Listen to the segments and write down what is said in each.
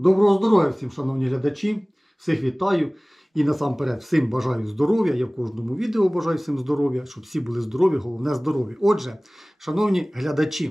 Доброго здоров'я всім, шановні глядачі, всіх вітаю і насамперед всім бажаю здоров'я. Я в кожному відео бажаю всім здоров'я, щоб всі були здорові, головне здоров'я. Отже, шановні глядачі,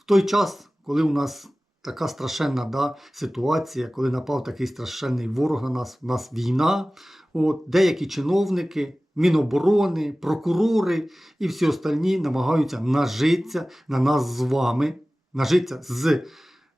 в той час, коли у нас така страшенна да, ситуація, коли напав такий страшенний ворог на нас, у нас війна, от, деякі чиновники, Міноборони, прокурори і всі остальні намагаються нажитися на нас з вами, нажитися з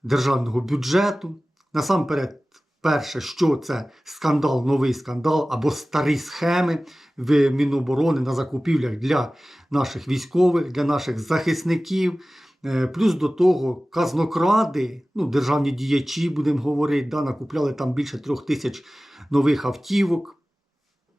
державного бюджету. Насамперед, перше, що це скандал, новий скандал або старі схеми в Міноборони на закупівлях для наших військових, для наших захисників. Е, Плюс до того казнокради, ну, державні діячі, будемо говорити, да, накупляли там більше трьох тисяч нових автівок,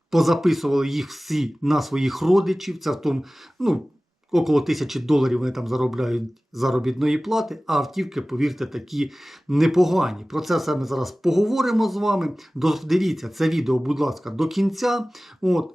позаписували їх всі на своїх родичів. Це в тому, ну, около тисячі доларів вони там заробляють заробітної плати, а автівки, повірте, такі непогані. Про це все ми зараз поговоримо з вами. Дивіться це відео, будь ласка, до кінця. От.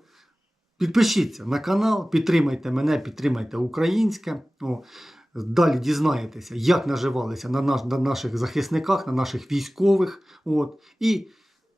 Підпишіться на канал, підтримайте мене, підтримайте українське. О. Далі дізнаєтеся, як наживалися на, наш, на наших захисниках, на наших військових. От. І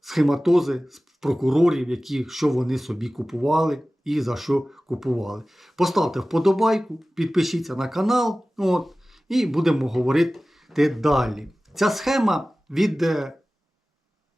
схематози з прокурорів, які, що вони собі купували і за що купували. Поставте вподобайку, підпишіться на канал, от, і будемо говорити далі. Ця схема від е,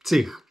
цих,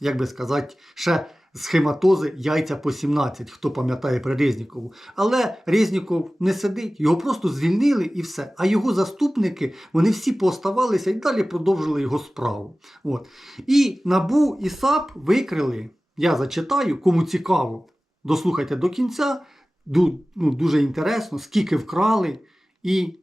як би сказати, ще схематози яйця по 17, хто пам'ятає про Резнікову. Але Резніков не сидить, його просто звільнили і все. А його заступники, вони всі поставалися і далі продовжили його справу. От. І НАБУ і САП викрили, я зачитаю, кому цікаво, дослухайте до кінця. Ду- ну, дуже інтересно, скільки вкрали і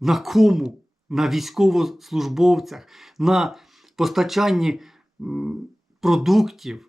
на кому, на військовослужбовцях, на постачанні продуктів,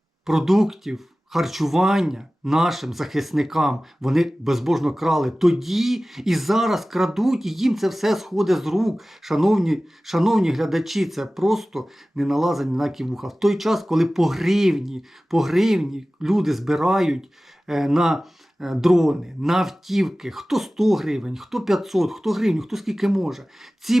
продуктів, харчування нашим захисникам. Вони безбожно крали тоді і зараз крадуть, і їм це все сходить з рук. Шановні, шановні глядачі, це просто не налазить на вуха. В той час, коли по гривні, по гривні люди збирають е, на дрони, на автівки, хто 100 гривень, хто 500, хто гривню, хто скільки може. Ці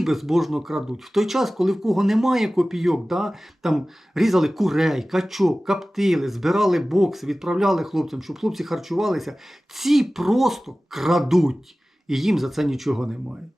безбожно крадуть. В той час, коли в кого немає копійок, да, там різали курей, качок, каптили, збирали бокси, відправляли хлопцям, щоб хлопці харчувалися. Ці просто крадуть. І їм за це нічого немає.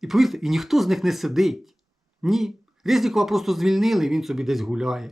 І повірте, і ніхто з них не сидить. Ні. Резнікова просто звільнили, він собі десь гуляє.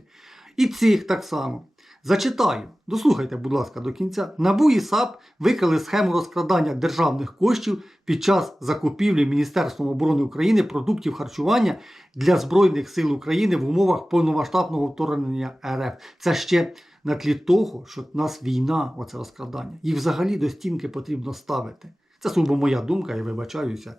І цих так само. Зачитаю, дослухайте, будь ласка, до кінця. НАБУ і САП викрили схему розкрадання державних коштів під час закупівлі Міністерством оборони України продуктів харчування для Збройних сил України в умовах повномасштабного вторгнення РФ. Це ще на тлі того, що в нас війна, оце розкрадання. Їх взагалі до стінки потрібно ставити. Це сугубо моя думка, я вибачаюся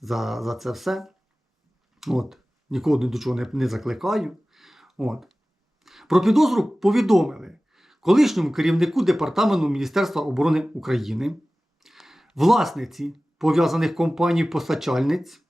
за, за це все. От. Нікого ні до чого не, не закликаю. От. Про підозру повідомили колишньому керівнику Департаменту Міністерства оборони України, власниці пов'язаних компаній постачальниць,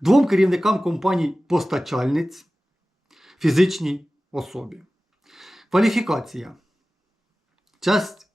двом керівникам компаній постачальниць, фізичній особі. Кваліфікація. Часть,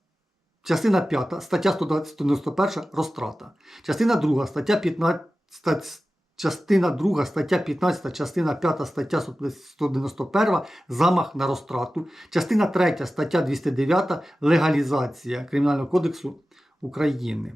частина 5, стаття 191 розтрата. Частина 2, стаття 15, стать- частина 2, стаття 15, частина 5, стаття 191 замах на розтрату. Частина 3, стаття 209 легалізація Кримінального кодексу України.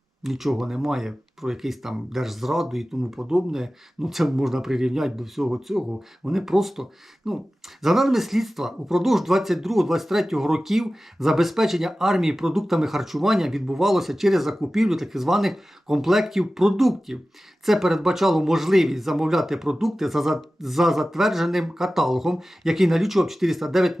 Нічого немає про якийсь там держзраду і тому подобне. Ну, це можна прирівняти до всього цього. Вони просто, ну, за даними слідства, упродовж 22-23 років забезпечення армії продуктами харчування відбувалося через закупівлю так званих комплектів продуктів. Це передбачало можливість замовляти продукти за, за, за затвердженим каталогом, який налічував 409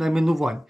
найменувань.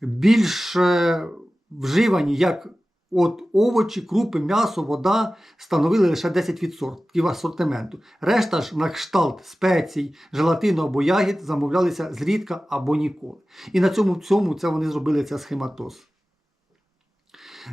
Більш е, вживані як От овочі, крупи, м'ясо, вода становили лише 10% асортименту. Решта ж на кшталт спецій, желатину або ягід замовлялися зрідка або ніколи. І на цьому цьому це вони зробили це схематоз.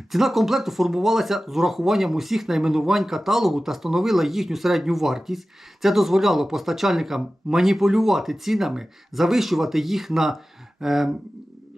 Ціна комплекту формувалася з урахуванням усіх найменувань каталогу та становила їхню середню вартість. Це дозволяло постачальникам маніпулювати цінами, завищувати їх на е,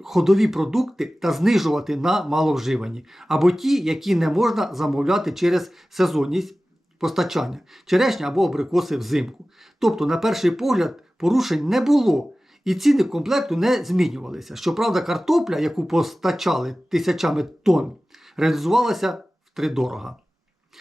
ходові продукти та знижувати на маловживані, або ті, які не можна замовляти через сезонність. постачання черешня або абрикоси взимку. Тобто, на перший погляд, порушень не було. І ціни комплекту не змінювалися. Щоправда, картопля, яку постачали тисячами тонн, реалізувалася втридорога.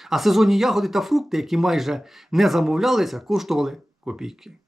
А сезонні ягоди та фрукти, які майже не замовлялися, коштували копійки.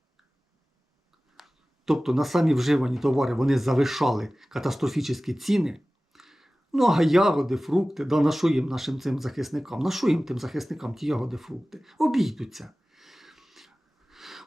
Тобто на самі вживані товари вони завишали катастрофічні ціни. Ну, а ягоди, фрукти, да на що їм нашим цим захисникам? На що їм тим захисникам ті ягоди, фрукти? Обійдуться.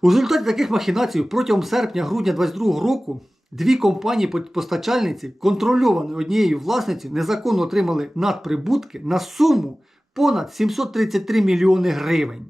У результаті таких махінацій протягом серпня-грудня 2022 року дві компанії-постачальниці, контрольовані однією власницею, незаконно отримали надприбутки на суму понад 733 мільйони гривень,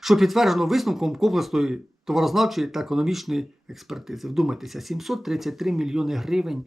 що підтверджено висновком комплексної товарознавчої та економічної експертизи. Вдумайтеся, 733 мільйони гривень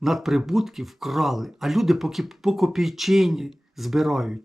надприбутків вкрали, а люди поки по копійчині збирають.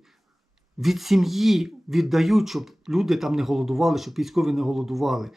Від сім'ї віддають, щоб люди там не голодували, щоб військові не голодували.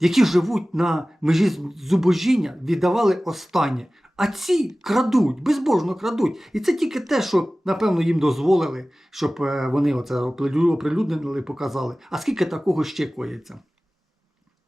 Які живуть на межі зубожіння, віддавали останнє. А ці крадуть, безбожно крадуть. І це тільки те, що, напевно, їм дозволили, щоб е, вони оце оприлюднили, показали. А скільки такого ще коїться?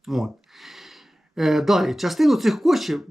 От. Е, Далі, частину цих коштів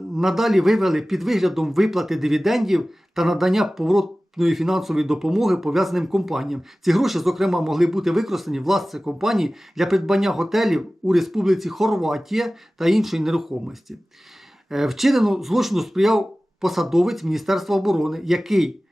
надалі вивели під виглядом виплати дивідендів та надання поворотної фінансової допомоги пов'язаним компаніям. Ці гроші, зокрема, могли бути використані власне компанії для придбання готелів у Республіці Хорватія та іншої нерухомості. Е, Вчинено злочину сприяв посадовець Міністерства оборони, який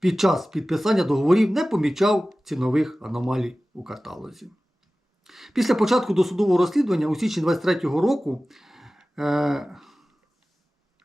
під час підписання договорів не помічав цінових аномалій у каталозі. Після початку досудового розслідування у січні 23-го року е,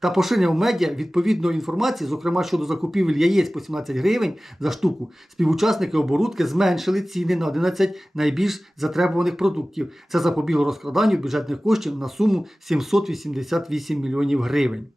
та поширення в медіа відповідної інформації, зокрема щодо закупівель яєць по 17 гривень за штуку, співучасники оборудки зменшили ціни на 11 найбільш затребуваних продуктів. Це запобігло розкраданню бюджетних коштів на суму 788 мільйонів гривень.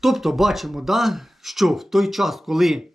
Тобто бачимо, да, що в той час, коли,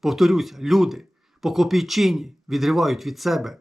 повторюся, люди по копійчині відривають від себе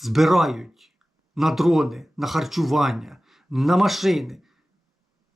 збирають на дрони, на харчування, на машини.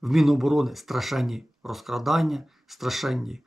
В Міноборони страшенні розкрадання, страшенні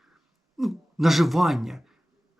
ну, наживання.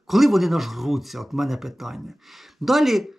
Коли вони нажруться, от мене питання. Далі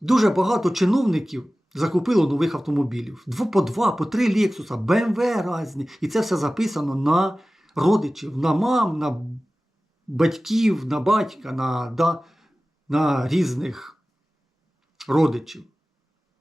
дуже багато чиновників закупило нових автомобілів. По два, по три Лексуса, БМВ різні. І це все записано на родичів, на мам, на батьків, на батька, на, да, на різних родичів,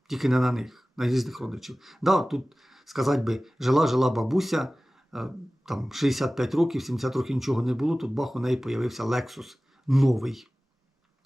тільки не на них, на різних родичів. Да, Тут сказати би, жила-жила бабуся, е, там 65 років, 70 років нічого не було, тут бах у неї з'явився Lexus новий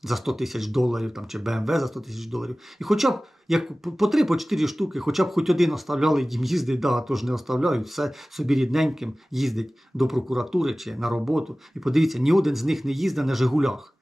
за 100 тисяч доларів там, чи BMW за 100 тисяч доларів. І хоча б як по 3 по 4 штуки, хоча б хоч один оставляли їм їздить, да, то ж не оставляють, все собі рідненьким їздить до прокуратури чи на роботу. І подивіться, ні один з них не їздить на Жигулях.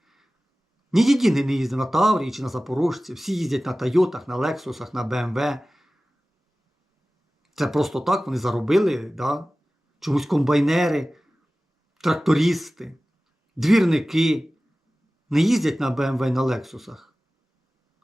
Ні єдиний не їздить на Таврії чи на Запорожці. Всі їздять на Тойотах, на Лексусах, на БМВ. Це просто так вони заробили, да? чомусь комбайнери, трактористи, двірники не їздять на БМВ на Лексусах.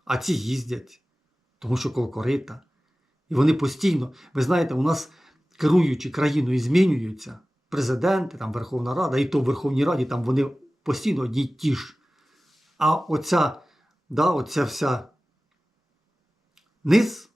А ці їздять, тому що колкорита. І вони постійно, ви знаєте, у нас керуючи країною змінюються, президенти, там Верховна Рада, і то в Верховній Раді там вони постійно одні й ті ж. А оця, да, оця вся низ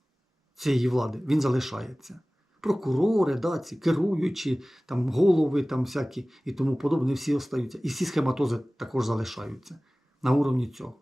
цієї влади, він залишається. Прокурори, да, керуючі, там, голови там всякі і тому подобне, всі остаються. І всі схематози також залишаються на уровні цього.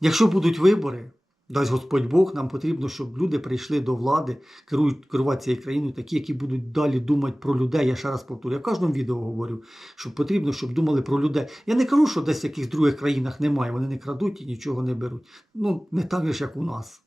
Якщо будуть вибори, Дасть Господь Бог, нам потрібно, щоб люди прийшли до влади, керують керувати цією країною, такі, які будуть далі думати про людей. Я ще раз повторю, я в кожному відео говорю, що потрібно, щоб думали про людей. Я не кажу, що десь в яких других країнах немає, вони не крадуть і нічого не беруть. Ну, не так же як у нас.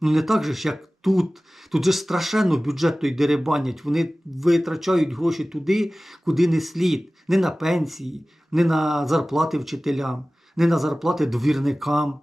Ну, не так же ж, як тут. Тут же страшенно бюджет той деребанять. Вони витрачають гроші туди, куди не слід. Не на пенсії, не на зарплати вчителям, не на зарплати двірникам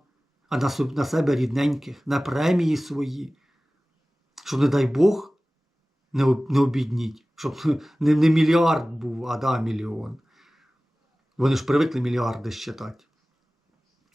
а на, на себе рідненьких, на премії свої, щоб, не дай Бог, не не обідніть, щоб не не мільярд був, а да, мільйон. Вони ж привикли мільярди щитати.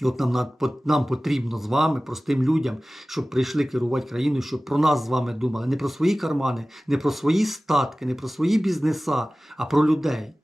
От нам нам потрібно з вами, простим людям, щоб прийшли керувати країною, щоб про нас з вами думали. Не про свої кармани, не про свої статки, не про свої бізнеса, а про людей.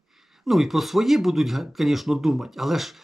Ну і про свої будуть, звісно, думати, але ж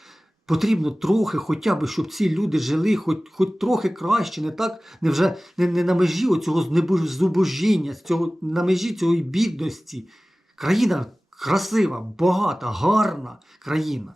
потрібно трохи, хоча б, щоб ці люди жили, хоч, хоч трохи краще, не так, не вже не, не на межі оцього зубожіння, цього, на межі цієї бідності. Країна красива, багата, гарна країна.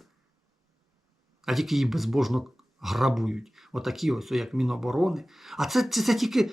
А тільки її безбожно грабують. Отакі ось, як Міноборони. А це, це, це тільки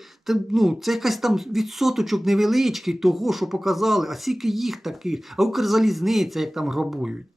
ну, це якась там відсоточок невеличкий того, що показали, а скільки їх таких, а Укрзалізниця, як там грабують.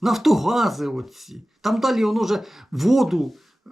Нафтогази оці. Там далі воно вже воду е,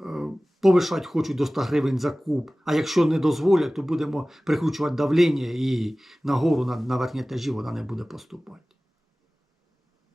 повишати хочуть до 100 гривень за куб. А якщо не дозволять, то будемо прикручувати давлення і нагору на, на верхні етажі вона не буде поступати.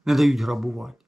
Не дають грабувати.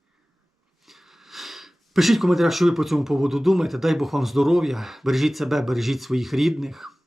Пишіть в коментарях, що ви по цьому поводу думаєте. Дай Бог вам здоров'я. Бережіть себе, бережіть своїх рідних,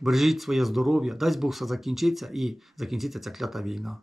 бережіть своє здоров'я. Дай Бог все закінчиться і закінчиться ця клята війна.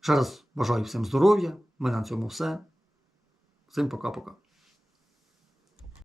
Ще раз бажаю всім здоров'я. У мене на цьому все. Всім пока-пока.